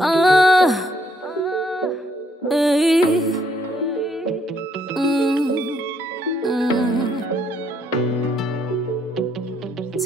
Ah, hey. Mm, mm.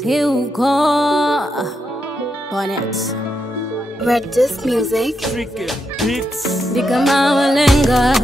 Till Bonnet. Red Disc Music. Ndi kama walenga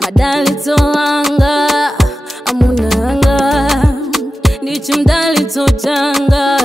madali toanga amunanga ndichimdali tojanga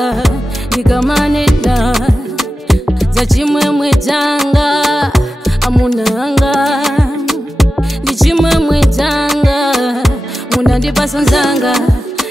munandipasa nzanga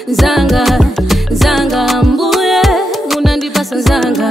nzanga nzanga mbuye munandipasa nzanga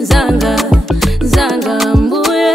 nzanga nzanga mbuye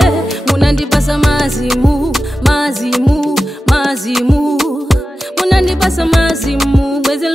munandipasa mazimu mazimu mazimu munandipasa mazimu bwezi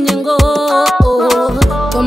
nyengo nyengo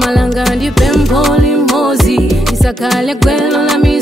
malanga ndipe mpoli mozi isakale kwelo la misozi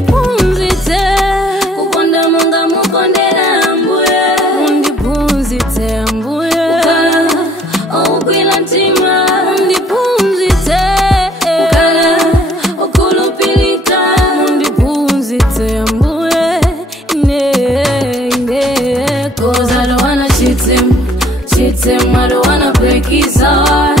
cheat him I don't wanna break his heart.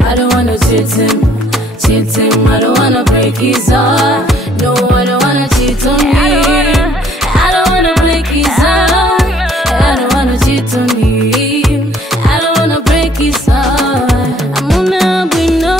I don't wanna cheat him cheat him I don't wanna break his heart. No I don't wanna cheat on me I don't wanna. Break his heart. I don't wanna cheat on him. I don't wanna break his heart. Amuna bwino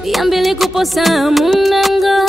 ndiyambili kuposa munanga.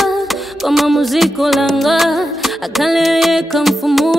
Koma muziko langa akaleyeka mfumu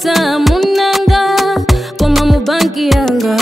kuposa munanga koma mubanki yanga.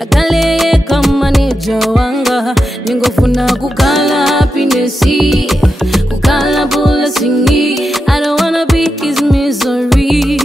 Akaleyeka maneja wanga ningofuna kukala happinesi kukala blessingi. I don't wanna be his misery.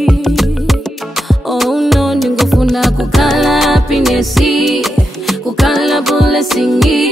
Oh no, ningofuna kukala happinesi kukala blessingi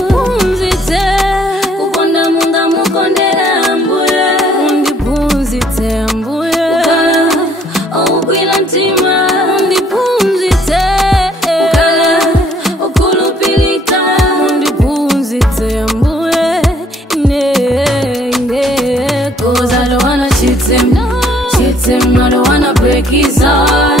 him, I don't wanna break his heart.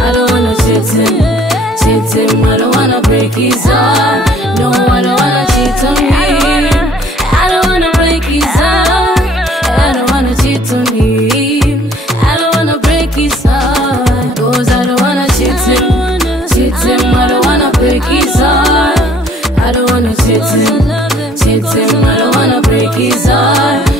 I don't wanna cheat him Cheat him, I don't wanna break his heart